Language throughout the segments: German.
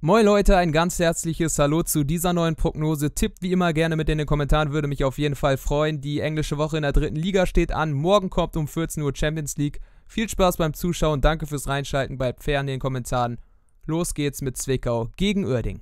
Moin Leute, ein ganz herzliches Hallo zu dieser neuen Prognose. Tippt wie immer gerne mit in den Kommentaren, würde mich auf jeden Fall freuen. Die englische Woche in der dritten Liga steht an. Morgen kommt um 14 Uhr Champions League. Viel Spaß beim Zuschauen, danke fürs Reinschalten, bleibt fair in den Kommentaren. Los geht's mit Zwickau gegen Uerding.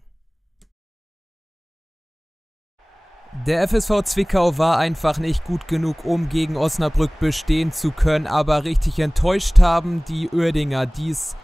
Der FSV Zwickau war einfach nicht gut genug, um gegen Osnabrück bestehen zu können, aber richtig enttäuscht haben die Uerdinger, die es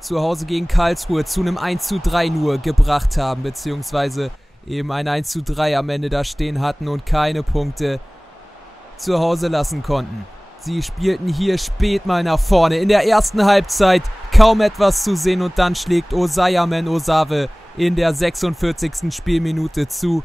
zu Hause gegen Karlsruhe zu einem 1 zu 3 nur gebracht haben, beziehungsweise eben ein 1 zu 3 am Ende da stehen hatten und keine Punkte zu Hause lassen konnten. Sie spielten hier spät mal nach vorne. In der ersten Halbzeit kaum etwas zu sehen und dann schlägt Osayamen Osave in der 46. Spielminute zu.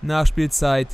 Nachspielzeit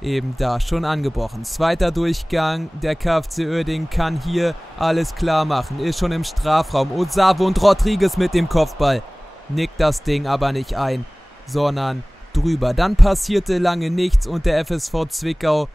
eben da schon angebrochen. Zweiter Durchgang, der KfC Oerding kann hier alles klar machen, ist schon im Strafraum. Osave und Rodriguez mit dem Kopfball. Nickt das Ding aber nicht ein, sondern drüber. Dann passierte lange nichts und der FSV Zwickau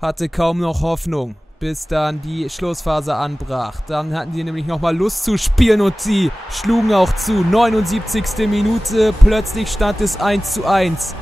hatte kaum noch Hoffnung, bis dann die Schlussphase anbrach. Dann hatten sie nämlich nochmal Lust zu spielen und sie schlugen auch zu. 79. Minute, plötzlich stand es 1 zu 1.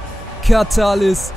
Katalis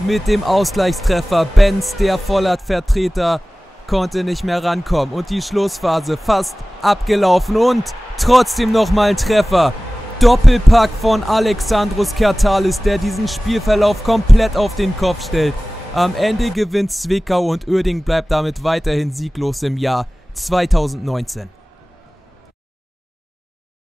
mit dem Ausgleichstreffer. Benz, der Vollert-Vertreter, konnte nicht mehr rankommen. Und die Schlussphase fast abgelaufen und trotzdem nochmal ein Treffer. Doppelpack von Alexandros Kertalis, der diesen Spielverlauf komplett auf den Kopf stellt. Am Ende gewinnt Zwickau und Uerding bleibt damit weiterhin sieglos im Jahr 2019.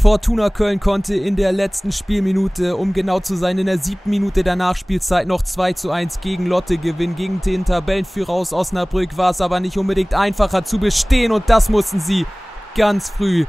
Fortuna Köln konnte in der letzten Spielminute, um genau zu sein, in der siebten Minute der Nachspielzeit noch 2 zu 1 gegen Lotte gewinnen. Gegen den Tabellenführer aus Osnabrück war es aber nicht unbedingt einfacher zu bestehen und das mussten sie ganz früh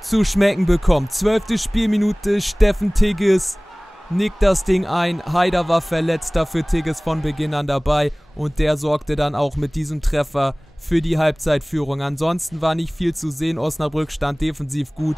zu schmecken bekommen. Zwölfte Spielminute, Steffen Tigges nickt das Ding ein. Haider war verletzt, dafür Tigges von Beginn an dabei und der sorgte dann auch mit diesem Treffer für die Halbzeitführung. Ansonsten war nicht viel zu sehen. Osnabrück stand defensiv gut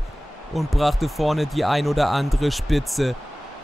und brachte vorne die ein oder andere Spitze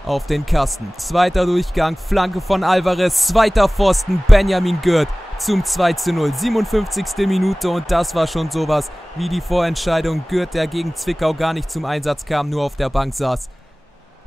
auf den Kasten. Zweiter Durchgang, Flanke von Alvarez, zweiter Pfosten, Benjamin Gürt zum 2 zu 0. 57. Minute und das war schon sowas wie die Vorentscheidung. Gürt, der gegen Zwickau gar nicht zum Einsatz kam, nur auf der Bank saß,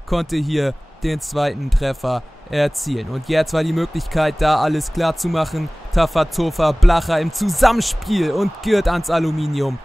konnte hier den zweiten Treffer erzielen. Und jetzt war die Möglichkeit da, alles klar zu machen. Tafatofa, Blacher im Zusammenspiel und Gürt ans Aluminium.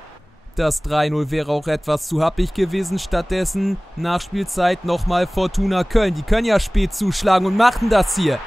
Das 3-0 wäre auch etwas zu happig gewesen. Stattdessen Nachspielzeit nochmal Fortuna Köln. Die können ja spät zuschlagen und machen das hier.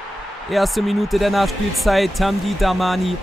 Erste Minute der Nachspielzeit. Tamdi Damani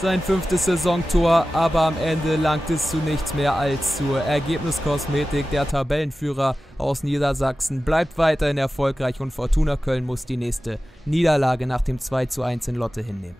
sein fünftes Saisontor, aber am Ende langt es zu nichts mehr als zur Ergebniskosmetik. Der Tabellenführer aus Niedersachsen bleibt weiterhin erfolgreich und Fortuna Köln muss die nächste Niederlage nach dem 2 zu 1 in Lotte hinnehmen.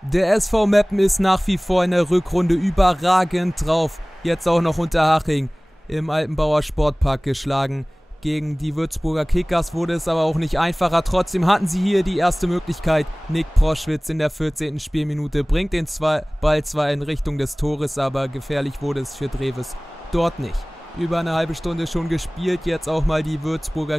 Der SV Meppen ist nach wie vor in der Rückrunde überragend drauf. Jetzt auch noch unter Haching im Altenbauer Sportpark geschlagen. Gegen die Würzburger Kickers wurde es aber auch nicht einfacher. Trotzdem hatten sie hier die erste Möglichkeit. Nick Proschwitz in der 14. Spielminute bringt den zwei Ball zwar in Richtung des Tores, aber gefährlich wurde es für Dreves dort nicht. Über eine halbe Stunde schon gespielt, jetzt auch mal die Würzburger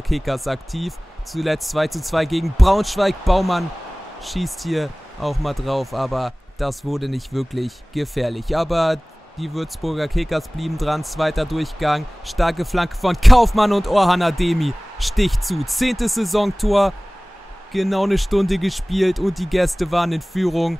Kickers aktiv. Zuletzt 2 zu 2 gegen Braunschweig. Baumann schießt hier auch mal drauf, aber das wurde nicht wirklich gefährlich. Aber die Würzburger Kickers blieben dran. Zweiter Durchgang. Starke Flanke von Kaufmann und Orhan Ademi. Stich zu. Zehntes Saisontor. Genau eine Stunde gespielt und die Gäste waren in Führung.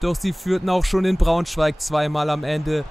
Doch sie führten auch schon in Braunschweig zweimal am Ende.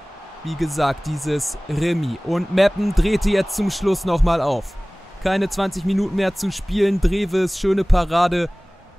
Wie gesagt, dieses Remi. Und Meppen drehte jetzt zum Schluss nochmal auf. Keine 20 Minuten mehr zu spielen. Dreves, schöne Parade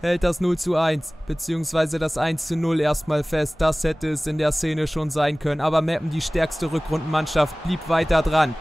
hält das 0 zu 1, beziehungsweise das 1 zu 0 erstmal fest. Das hätte es in der Szene schon sein können. Aber Meppen, die stärkste Rückrundenmannschaft, blieb weiter dran.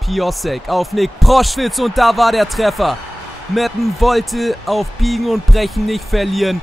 Piosek auf Nick Proschwitz und da war der Treffer. Meppen wollte auf Biegen und Brechen nicht verlieren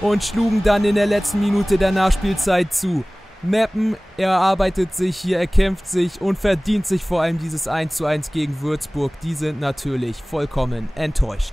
und schlugen dann in der letzten Minute der Nachspielzeit zu. Meppen erarbeitet sich hier, erkämpft sich und verdient sich vor allem dieses 1 zu 1 gegen Würzburg. Die sind natürlich vollkommen enttäuscht.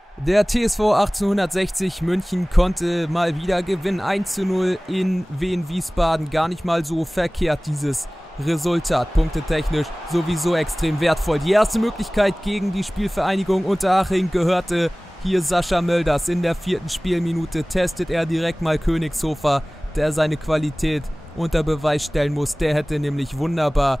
Der TSV 1860 München konnte mal wieder gewinnen. 1 zu 0 in Wien Wiesbaden. Gar nicht mal so verkehrt dieses Resultat. Punktetechnisch sowieso extrem wertvoll. Die erste Möglichkeit gegen die Spielvereinigung Unterhaching gehörte Hier Sascha Mölders in der vierten Spielminute testet er direkt mal Königshofer, der seine Qualität unter Beweis stellen muss. Der hätte nämlich wunderbar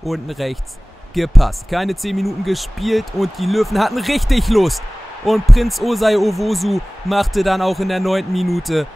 unten rechts gepasst. Keine 10 Minuten gespielt und die Löwen hatten richtig Lust. Und Prinz Osei Owosu machte dann auch in der 9. Minute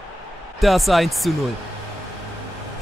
das 1 zu 0.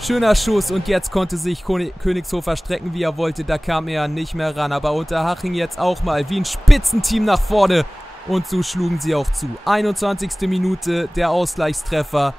Schöner Schuss und jetzt konnte sich Königshofer strecken, wie er wollte. Da kam er nicht mehr ran. Aber Unterhaching jetzt auch mal wie ein Spitzenteam nach vorne. Und so schlugen sie auch zu. 21. Minute, der Ausgleichstreffer.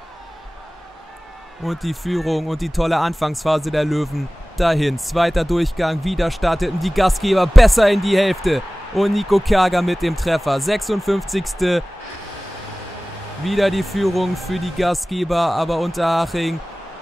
Und die Führung und die tolle Anfangsphase der Löwen dahin. Zweiter Durchgang, wieder starteten die Gastgeber besser in die Hälfte. Und Nico Kerger mit dem Treffer. 56. Wieder die Führung für die Gastgeber, aber Unterhaching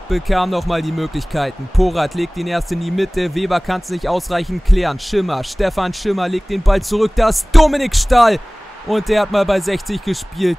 bekam nochmal die Möglichkeiten. Porat legt ihn erst in die Mitte. Weber kann es nicht ausreichend klären. Schimmer, Stefan Schimmer legt den Ball zurück. Da ist Dominik Stahl. Und der hat mal bei 60 gespielt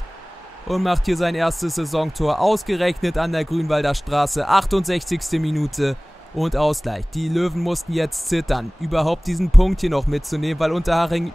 und macht hier sein erstes Saisontor. Ausgerechnet an der Grünwalder Straße. 68. Minute und Ausgleich. Die Löwen mussten jetzt zittern, überhaupt diesen Punkt hier noch mitzunehmen, weil Unterhaching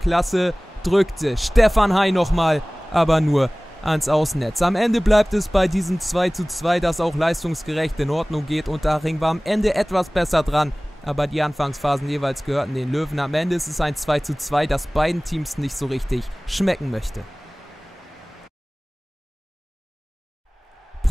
klasse drückte. Stefan Hai nochmal, aber nur ans Außennetz. Am Ende bleibt es bei diesem 2 zu 2, das auch leistungsgerecht in Ordnung geht. Und Daring war am Ende etwas besser dran, aber die Anfangsphasen jeweils gehörten den Löwen. Am Ende ist es ein 2 zu 2, das beiden Teams nicht so richtig schmecken möchte.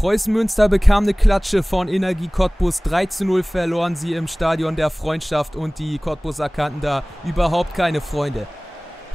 Preußen Münster bekam eine Klatsche von Energie Cottbus. 3 zu 0 verloren sie im Stadion der Freundschaft und die Cottbuser kannten da überhaupt keine Freunde.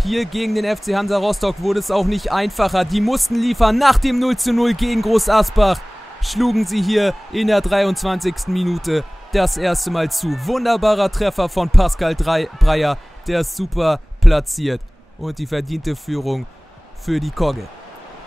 Hier gegen den FC Hansa Rostock wurde es auch nicht einfacher. Die mussten liefern. Nach dem 0 zu 0 gegen Groß Asbach schlugen sie hier in der 23. Minute das erste Mal zu. Wunderbarer Treffer von Pascal Breyer. Der super platziert. Und die verdiente Führung für die Kogge.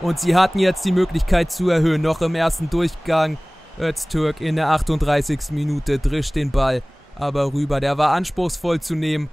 Und sie hatten jetzt die Möglichkeit zu erhöhen. Noch im ersten Durchgang. Öztürk in der 38. Minute drischt den Ball aber rüber. Der war anspruchsvoll zu nehmen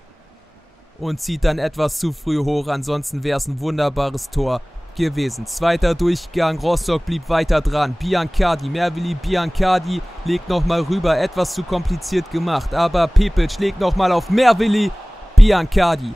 und zieht dann etwas zu früh hoch. Ansonsten wäre es ein wunderbares Tor gewesen. Zweiter Durchgang, Rostock blieb weiter dran. Biancardi, Mervili Biancardi legt nochmal rüber. Etwas zu kompliziert gemacht, aber Pepic legt nochmal auf Mervili Biancardi.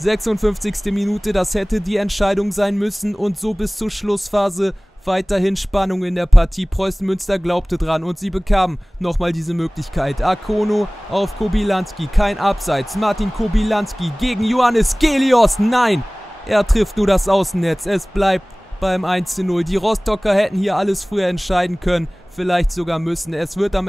56. Minute, das hätte die Entscheidung sein müssen und so bis zur Schlussphase Weiterhin Spannung in der Partie. Preußen Münster glaubte dran und sie bekamen nochmal diese Möglichkeit. Akono auf Kobilanski. Kein Abseits. Martin Kobilanski gegen Johannes Gelios. Nein! Er trifft nur das Außennetz. Es bleibt beim 1-0. Die Rostocker hätten hier alles früher entscheiden können. Vielleicht sogar müssen. Es wird am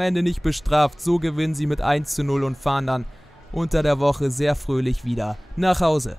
Ende nicht bestraft. So gewinnen sie mit 1-0 und fahren dann unter der Woche sehr fröhlich wieder nach Hause.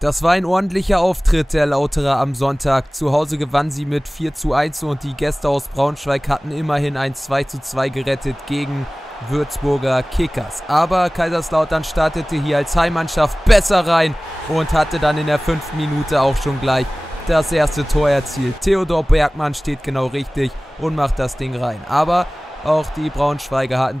Das war ein ordentlicher Auftritt der Lauterer am Sonntag. Zu Hause gewann sie mit 4 zu 1 und die Gäste aus Braunschweig hatten immerhin ein 2 zu 2 gerettet gegen Würzburger Kickers. Aber Kaiserslautern startete hier als Heimmannschaft besser rein und hatte dann in der fünften Minute auch schon gleich das erste Tor erzielt. Theodor Bergmann steht genau richtig und macht das Ding rein. Aber auch die Braunschweiger hatten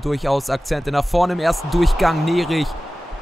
durchaus Akzente nach vorne im ersten Durchgang. Nerich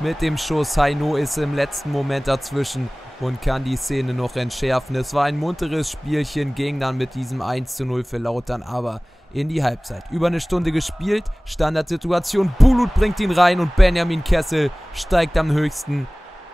mit dem Schuss. Haino ist im letzten Moment dazwischen und kann die Szene noch entschärfen. Es war ein munteres Spielchen, ging dann mit diesem 1 zu 0 für Lautern, aber in die Halbzeit. Über eine Stunde gespielt, Standardsituation, Bulut bringt ihn rein und Benjamin Kessel steigt am höchsten.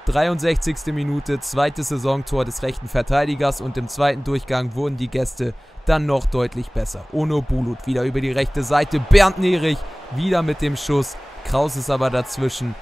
63. Minute, zweites Saisontor des rechten Verteidigers und im zweiten Durchgang wurden die Gäste dann noch deutlich besser. Ono Bulut wieder über die rechte Seite, Bernd Nerich wieder mit dem Schuss, Kraus ist aber dazwischen.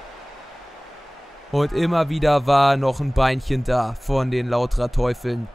Und immer wieder war noch ein Beinchen da von den Lauterer Teufeln,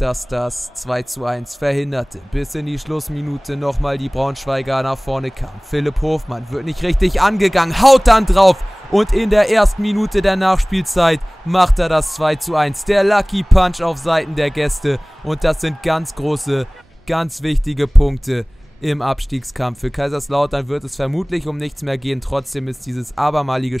dass das 2 zu 1 verhinderte. Bis in die Schlussminute nochmal die Braunschweiger nach vorne kamen. Philipp Hofmann wird nicht richtig angegangen, haut dann drauf und in der ersten Minute der Nachspielzeit macht er das 2 zu 1. Der Lucky Punch auf Seiten der Gäste und das sind ganz große, ganz wichtige Punkte im Abstiegskampf. Für Kaiserslautern wird es vermutlich um nichts mehr gehen. Trotzdem ist dieses abermalige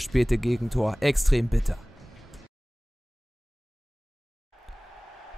späte Gegentor extrem bitter.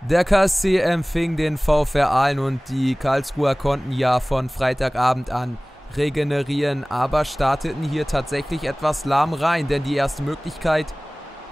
Der KSC empfing den VfR Aalen und die Karlsruher konnten ja von Freitagabend an regenerieren, aber starteten hier tatsächlich etwas lahm rein, denn die erste Möglichkeit,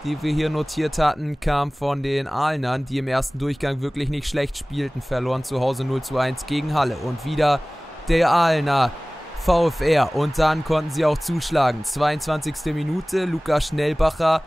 die wir hier notiert hatten, kam von den Aalenern, die im ersten Durchgang wirklich nicht schlecht spielten, verloren zu Hause 0 zu 1 gegen Halle und wieder der Aalener VfR. Und dann konnten sie auch zuschlagen. 22. Minute, Lukas Schnellbacher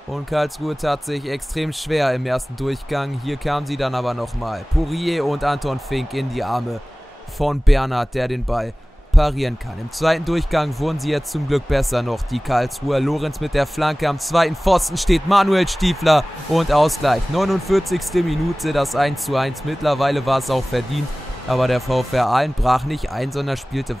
Und Karlsruhe tat sich extrem schwer im ersten Durchgang. Hier kamen sie dann aber nochmal. Pourier und Anton Fink in die Arme von Bernhard, der den Ball parieren kann. Im zweiten Durchgang wurden sie jetzt zum Glück besser noch. Die Karlsruher Lorenz mit der Flanke am zweiten Pfosten steht Manuel Stiefler und Ausgleich. 49. Minute das 1 zu 1. Mittlerweile war es auch verdient. Aber der VfR Aalen brach nicht ein, sondern spielte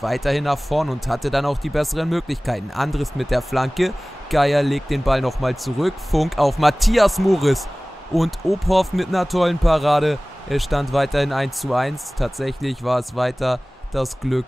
weiterhin nach vorn und hatte dann auch die besseren Möglichkeiten. Andres mit der Flanke. Geier legt den Ball nochmal zurück. Funk auf Matthias Morris. Und Obhoff mit einer tollen Parade. Es stand weiterhin 1 zu 1. Tatsächlich war es weiter das Glück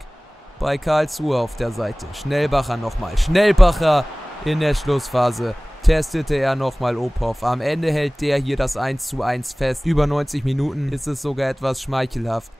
bei Karlsruhe auf der Seite. Schnellbacher nochmal. Schnellbacher in der Schlussphase testete er nochmal Opov. Am Ende hält der hier das 1 zu 1 fest. Über 90 Minuten ist es sogar etwas schmeichelhaft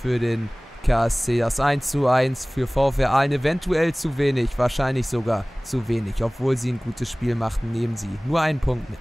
für den KSC. Das 1 zu 1 für VfR Aalen eventuell zu wenig, wahrscheinlich sogar zu wenig. Obwohl sie ein gutes Spiel machten, nehmen sie nur einen Punkt mit.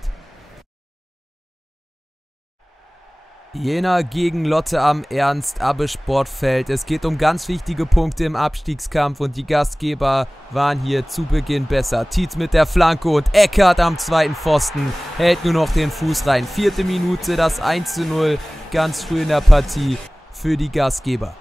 Jena gegen Lotte am Ernst-Abbe-Sportfeld. Es geht um ganz wichtige Punkte im Abstiegskampf und die Gastgeber waren hier zu Beginn besser. Tietz mit der Flanke und Eckert am zweiten Pfosten hält nur noch den Fuß rein. Vierte Minute, das 1 zu 0 ganz früh in der Partie für die Gastgeber.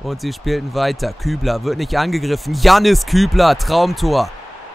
Und sie spielten weiter. Kübler wird nicht angegriffen. Janis Kübler, Traumtor.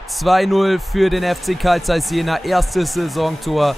2-0 für den FC Karl Zeiss Jena, erstes Saisontor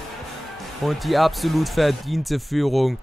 und die absolut verdiente Führung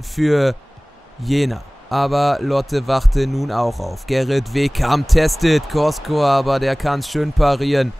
für Jena. Aber Lotte wachte nun auch auf. Gerrit W. kam, testet Kosko, aber der kann es schön parieren.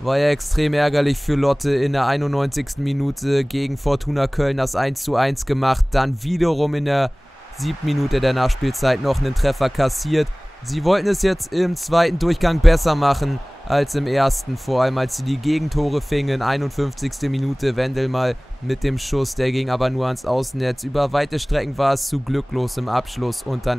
War ja extrem ärgerlich für Lotte in der 91. Minute gegen Fortuna Köln das 1 zu 1 gemacht. Dann wiederum in der 7. Minute der Nachspielzeit noch einen Treffer kassiert. Sie wollten es jetzt im zweiten Durchgang besser machen als im ersten, vor allem als sie die Gegentore fingen. 51. Minute Wendel mal mit dem Schuss, der ging aber nur ans Außennetz. Über weite Strecken war es zu glücklos im Abschluss und dann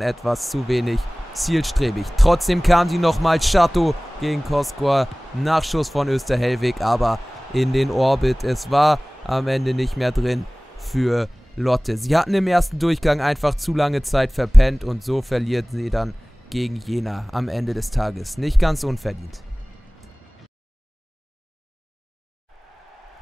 etwas zu wenig zielstrebig. Trotzdem kam die nochmal Chateau gegen Koskor. Nachschuss von Österhellwig, aber in den Orbit. Es war am Ende nicht mehr drin für Lotte. Sie hatten im ersten Durchgang einfach zu lange Zeit verpennt und so verlierten sie dann gegen Jena am Ende des Tages. Nicht ganz unverdient.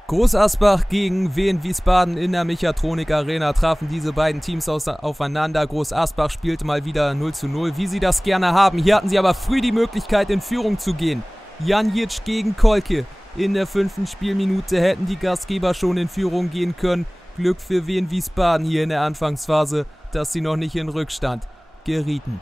Groß Asbach gegen Wien Wiesbaden in der Mechatronik Arena trafen diese beiden Teams aufeinander. Groß Asbach spielte mal wieder 0 zu 0, wie sie das gerne haben. Hier hatten sie aber früh die Möglichkeit in Führung zu gehen. Jan Jitsch gegen Kolke. In der fünften Spielminute hätten die Gastgeber schon in Führung gehen können. Glück für Wien Wiesbaden hier in der Anfangsphase, dass sie noch nicht in Rückstand gerieten.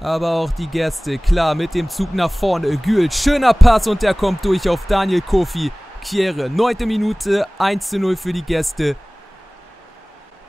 Aber auch die Gäste, klar, mit dem Zug nach vorne. Gül, schöner Pass und der kommt durch auf Daniel Kofi. Kiere. Neunte Minute, 1 zu 0 für die Gäste.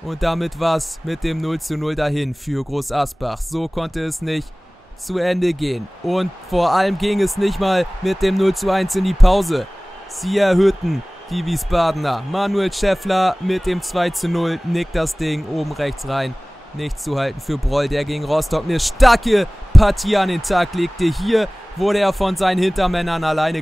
Und damit war es mit dem 0 zu 0 dahin für Groß Asbach. So konnte es nicht zu Ende gehen. Und vor allem ging es nicht mal mit dem 0 zu 1 in die Pause. Sie erhöhten die Wiesbadener. Manuel Schäffler mit dem 2 zu 0 nickt das Ding oben rechts rein. Nichts zu halten für Broll, der gegen Rostock eine starke Partie an den Tag legte. Hier wurde er von seinen Hintermännern alleine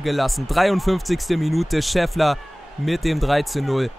gelassen. 53. Minute Scheffler mit dem 3 zu 0.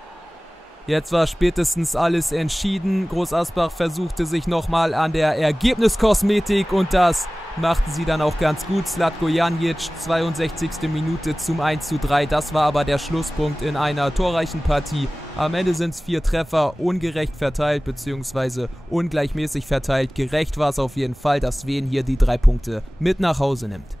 Jetzt war spätestens alles entschieden. Groß Asbach versuchte sich nochmal an der Ergebniskosmetik und das machten sie dann auch ganz gut. Slatko Janic, 62. Minute zum 1 zu 3. Das war aber der Schlusspunkt in einer torreichen Partie. Am Ende sind es vier Treffer, ungerecht verteilt bzw. ungleichmäßig verteilt. Gerecht war es auf jeden Fall, dass Wien hier die drei Punkte mit nach Hause nimmt.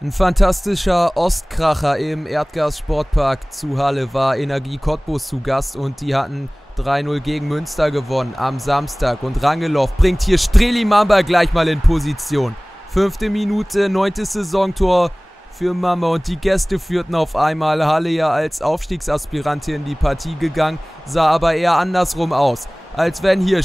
Ein fantastischer Ostkracher im Erdgas-Sportpark zu Halle war Energie Cottbus zu Gast und die hatten 3-0 gegen Münster gewonnen am Samstag. Und Rangelow bringt hier Streli Mamba gleich mal in Position. Fünfte Minute, neuntes Saisontor für Mamba und die Gäste führten auf einmal. Halle ja als Aufstiegsaspirantin in die Partie gegangen, sah aber eher andersrum aus. Als wenn hier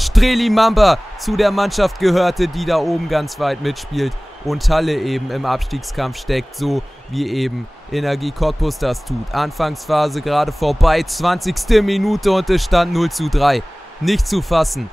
Streli Mamba zu der Mannschaft gehörte, die da oben ganz weit mitspielt und Halle eben im Abstiegskampf steckt, so wie eben Energie Cottbus das tut. Anfangsphase gerade vorbei, 20. Minute und es stand 0 zu 3. Nicht zu fassen.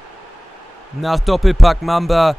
Nach Doppelpack Mamba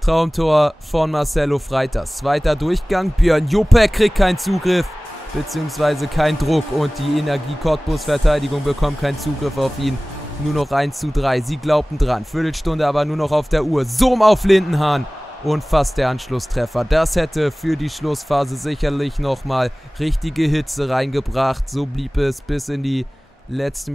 Traumtor von Marcelo Freitas. Zweiter Durchgang. Björn Juppek kriegt keinen Zugriff beziehungsweise keinen Druck und die Energie Cottbus Verteidigung bekommt keinen Zugriff auf ihn. Nur noch 1 zu 3. Sie glaubten dran. Viertelstunde aber nur noch auf der Uhr. Zoom auf Lindenhahn und fast der Anschlusstreffer. Das hätte für die Schlussphase sicherlich nochmal richtige Hitze reingebracht. So blieb es bis in die letzten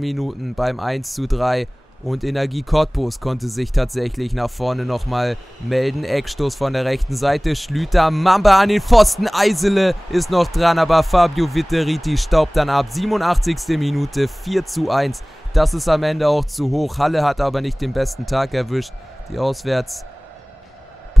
Minuten beim 1 zu 3 und Energie Cottbus konnte sich tatsächlich nach vorne nochmal melden. Eckstoß von der rechten Seite. Schlüter, Mamba an den Pfosten. Eisele ist noch dran, aber Fabio Vitteriti staubt dann ab. 87. Minute 4 zu 1. Das ist am Ende auch zu hoch. Halle hat aber nicht den besten Tag erwischt. Die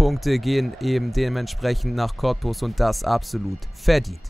Auswärtspunkte gehen eben dementsprechend nach Cottbus und das absolut verdient.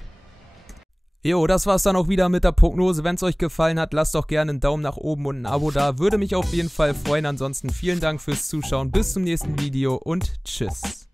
Jo, das war's dann auch wieder mit der Prognose. Wenn es euch gefallen hat, lasst doch gerne einen Daumen nach oben und ein Abo da. Würde mich auf jeden Fall freuen. Ansonsten vielen Dank fürs Zuschauen. Bis zum nächsten Video und tschüss.